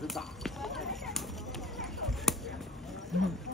直打。嗯